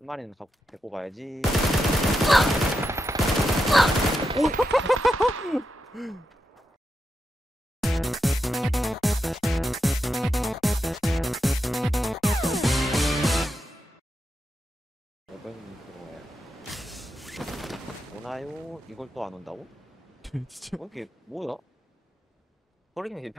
한 마리는 갖고 데리고 가야지. 들어와요. 오나요? 이걸 또 안 온다고? 진짜 어, 이게 뭐야? 소리님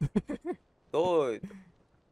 너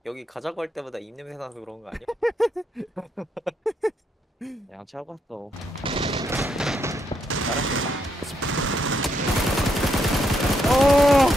여기 가자고 할 때마다 입냄새 나서 그런 거 아니야? 양치하고 왔어. 어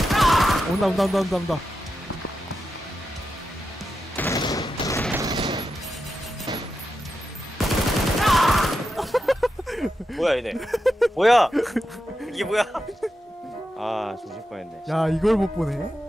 온다 온다 온다 온다 온다 뭐야 얘네 뭐야 이게 뭐야 아, 조질 뻔했네. 야 이걸 못 보네 한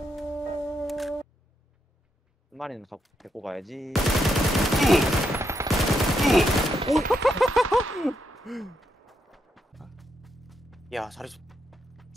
마리는 갖고 데리고 가야지. 야 자리 좋다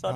아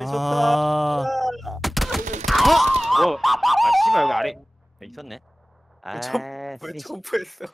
뭐? 아, 씨발 여기 아래 있었네. 아, 점- 쓰리. 왜 점프했어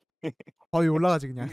바위 올라가지 그냥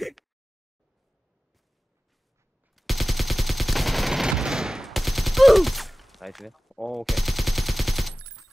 나이스. 오, 오케이.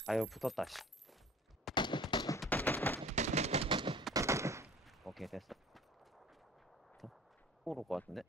아유 붙었다. 씨. 오케이 됐어. 오를 것 같은데.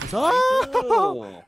그래서 나이스.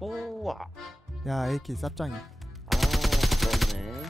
우와. 야 AK 쌉짱이 아, 그렇네.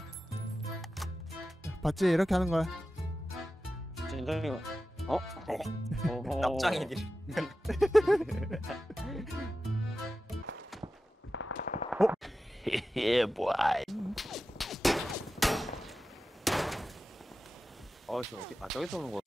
봤지 이렇게 하는 거야 진정이 어? 어? 납장이니 어, 저 어디? 아, 저기서 오는 거.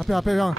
앞에 앞에 형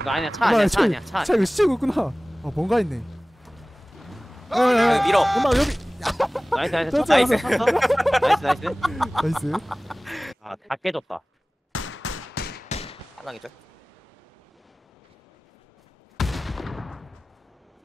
이거 아니야, 차 아니야, 차 아니야, 차. 차 이거 시치고 있구나 어 뭔가 있네 야, 야, 야. 아, 밀어 엄마 여기 나이스, 나이스, 나이스, 저. 나이스, 나이스. 나이스 아, 다 깨졌다. 하나겠죠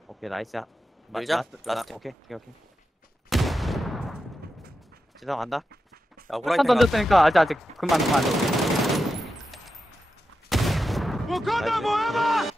오케이, 나이스야. 마- 밀자, 라스트, 오케이, 오케이, 오케이. 지성 간다. 야 호라이팬 던졌으니까 아직 아직 그만 그만 나이스.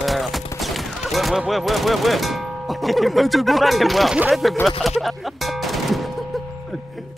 야, 야, 야. 뭐야, 뭐야, 뭐야, 뭐야, 뭐야, 뭐야. 어, 저 뭐야 프라이팬 뭐야? 프라이팬 뭐야?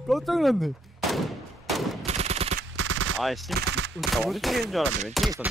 깜짝 놀랐네 아이씨. 나 오른쪽에 있는 줄 알았는데 왼쪽에 있었네.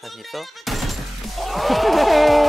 자신 있어?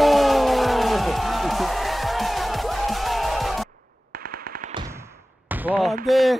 와. 안 돼.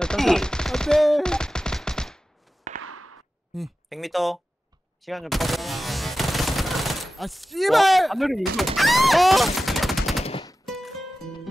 야, 던져. 안돼. 100m 시간 좀 빠져. 아 씨발. 하늘이 이거.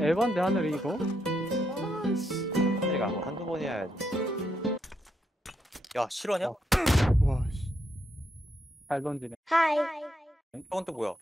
에반데 하늘이 이거? 내가 뭐 한두 번 해야지. 야 실화냐? 와 씨. 잘 던지네. 저건 또 뭐야?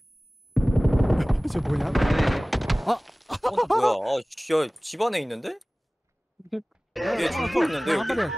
저 뭐냐 저건 또 뭐야 아야 집 안에 있는데? 얘 중폭 있는데 형, 여기? 한 발이야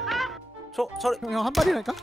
저 저, 형, 한 발이라니까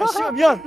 아, 씨발 미안.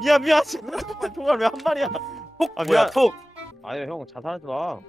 미안 미안. 씨발, 총알 왜한 발이야? 톡 아, 뭐야 미안. 톡! 아니 형 자살하지 마.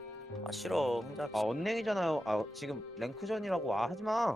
아 싫어 혼자 아 언랭이잖아요. 아 지금 랭크전이라고 아 하지 마.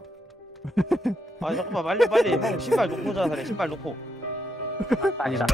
아 잠깐만 빨리 빨리 형 신발 놓고 자살해 신발 놓고. 아니다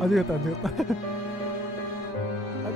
안 되겠다 안 되겠다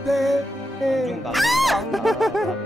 안돼 나. 나.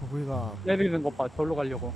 버블이가 내리는 것 봐 절로 가려고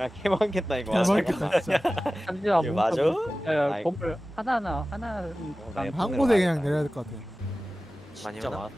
야 개망겠다 이거. 대박이다 진짜 잠시만 이거 맞아? 야야 아이. 건물 하나 하나 하나 나난 예쁜 한 데로 곳에 가야겠다. 그냥 내려야 될 것 같아 진짜 많이 많아.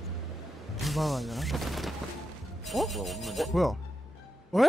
얼마나 많이 되나 뭐 없는데? 뭐야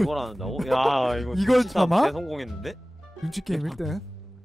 이걸 안 한다고? 야 이거 이걸 진짜 참아? 대성공했는데? 눈치 게임 1등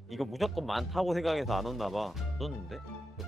이거 무조건 많다고 생각해서 안 왔나 봐. 떴는데?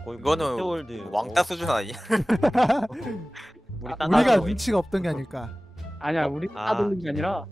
거의 이거는 롯데월드 왕따 수준 아니야? 우리 아, 딴 우리가 눈치가 없던 게 아닐까 아니야 어? 우리 아. 따돌린 게 아니라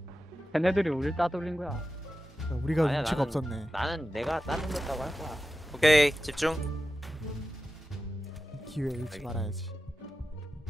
걔네들이 우리 따돌린 거야 우리가 아니야, 눈치가 나는- 없었네 나는 내가 따돌렸다고 할 거야. 오케이 집중 기회 잃지 알겠- 말아야지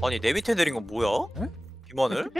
아니 내 밑에 내린 건 뭐야? 비만을?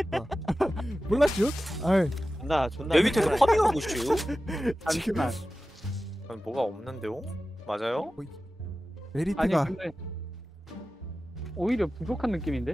몰랐슈? 아이 존나 존나 내 밑에서 파밍하고 있슈? 잠시만. 아니, 뭐가 없는데요? 맞아요? 아니 메리트가 근데 오히려 부족한 느낌인데?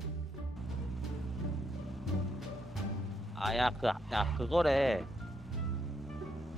아야 그 야 그거래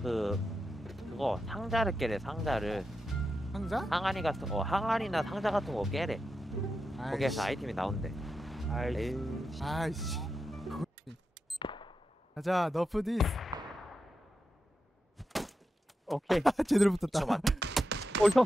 그 그거 상자를 깨래 상자를 상자? 항아리 같은 거 항아리나 상자 같은 거 깨래 거기에서 아이씨 아이템이 나온대 아이 에이 아이씨 그거- 가자 nerf this 오케이. 제대로 붙었다 잠깐만. 어 형.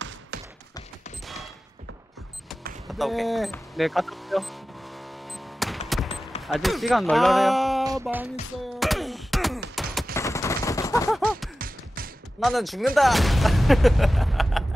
갔다 올게. 네. 네 갔다 올게요. 아직 시간 널널해요. 아 망했어요 나는 죽는다.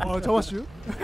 어 잡았슈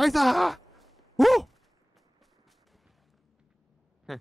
나이스 오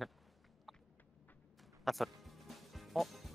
갔어.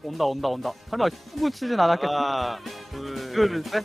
온다 온다 온다. 설마 후구 치진 않았겠지? 하나 둘둘 셋.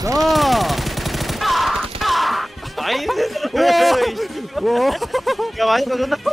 자 nice 오, 야 많이 떠졌나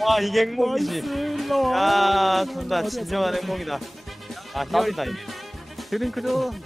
와 이게 행복이지 nice, 일로 와. 야 존나 진정한 행복이다 아 희열이다 이게 드링크 좀.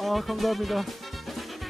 아 감사합니다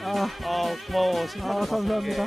아 아 고마워 아, 감사합니다.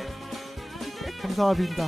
감사합니다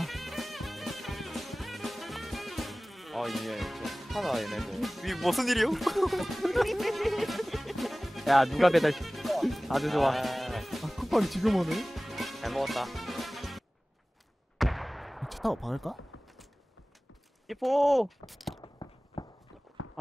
아 이게 저 하나 얘네들 이 무슨 일이요? 야 누가 배달 시켜? 아주 좋아. 아, 아 쿠팡이 지금 오네 잘 먹었다 차 타고 박을까? 이포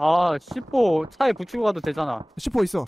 아 10호 차에 붙이고 가도 되잖아. 10호 있어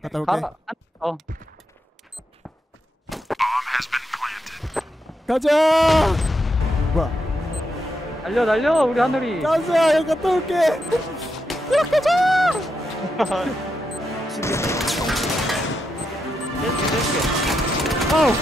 갔다 올게 가. 어. 가자 뭐야 달려 달려 우리 하늘이. 가자 여기 갔다 올게 아우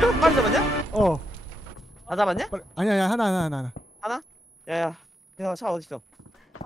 한 마리 잡았냐? 어 다 잡았냐? 빨리 아니야 아니야 하나 하나 하나 하나 야야 야 차 어딨어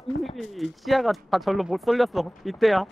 하늘이 시야가 다 절로 못 쏠렸어. 이때야.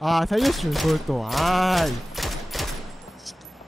아 살렸슈 그걸 또 아 이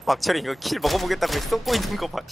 박철이 이거 킬 먹어보겠다고 쏟고 있는 거 봐.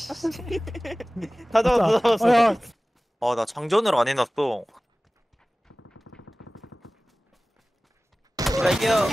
다 잡았어 다 잡았어 아, 야, 아, 나 장전을 안 해놨어. 네가 이겨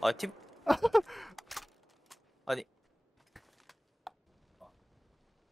아, 팀.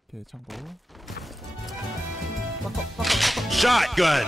오케이 참고. Shotgun.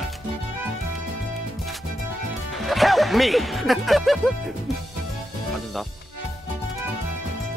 맞은다.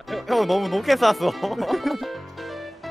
형, 형 너무 높게 쐈어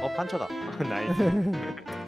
어 판초다. 나이스.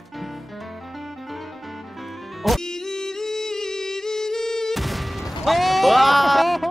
와!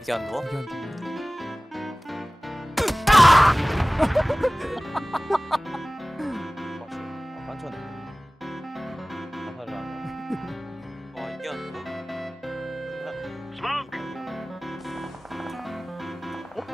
이게 안 누워? 이게 안 돼. 아,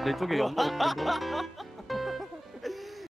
내 쪽에 연막 없어.